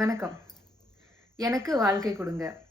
வணக்கம். எனக்கு வாழ்க்கை கொடுங்க.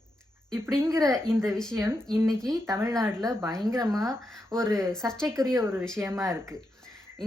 இப்படிங்கிற இந்த விஷயம் இன்னைக்கு தமிழ்நாட்டில் பயங்கரமாக ஒரு சர்ச்சைக்குரிய ஒரு விஷயமா இருக்கு.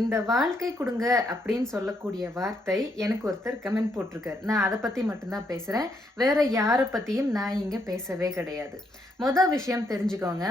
இந்த வாழ்க்கை கொடுங்க அப்படின்னு சொல்லக்கூடிய வார்த்தை எனக்கு ஒருத்தர் கமெண்ட் போட்டிருக்காரு. நான் அதை பத்தி மட்டும்தான் பேசுறேன். வேற யாரை பத்தியும் நான் இங்க பேசவே கிடையாது. மொதல் விஷயம் தெரிஞ்சுக்கோங்க.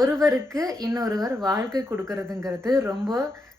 ஒருவருக்கு இன்னொருவர் வாழ்க்கை கொடுக்கறதுங்கிறது ரொம்ப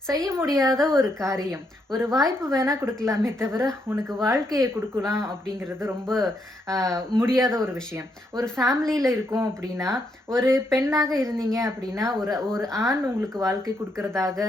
செய்ய முடியாத ஒரு காரியம். ஒரு வாய்ப்பு வேணா கொடுக்கலாமே தவிர உனக்கு வாழ்க்கையை கொடுக்கலாம் அப்படிங்கிறது ரொம்ப முடியாத ஒரு விஷயம். ஒரு ஃபேமிலியில இருக்கோம் அப்படின்னா ஒரு பெண்ணாக இருந்தீங்க அப்படின்னா ஒரு ஒரு ஆண் உங்களுக்கு வாழ்க்கை கொடுக்கறதாக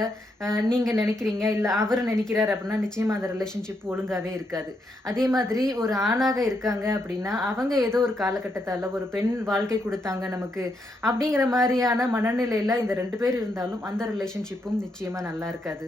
நீங்கள் நீங்க நினைக்கிறீங்க இல்ல அவர் நினைக்கிறார் அப்படின்னா நிச்சயமா அந்த ரிலேஷன்ஷிப் ஒழுங்காவே இருக்காது. அதே மாதிரி ஒரு ஆணாக இருக்காங்க அப்படின்னா அவங்க ஏதோ ஒரு காலகட்டத்தால ஒரு பெண் வாழ்க்கை கொடுத்தாங்க நமக்கு அப்படிங்கிற மாதிரியான மனநிலையில இந்த ரெண்டு பேர் இருந்தாலும் அந்த ரிலேஷன்ஷிப்பும் நிச்சயமா நல்லா இருக்காது.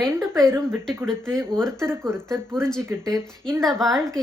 ரெண்டு பேரும் விட்டு கொடுத்து ஒருத்தருக்கு ஒருத்தர் புரிஞ்சுக்கிட்டு இந்த வாழ்க்கை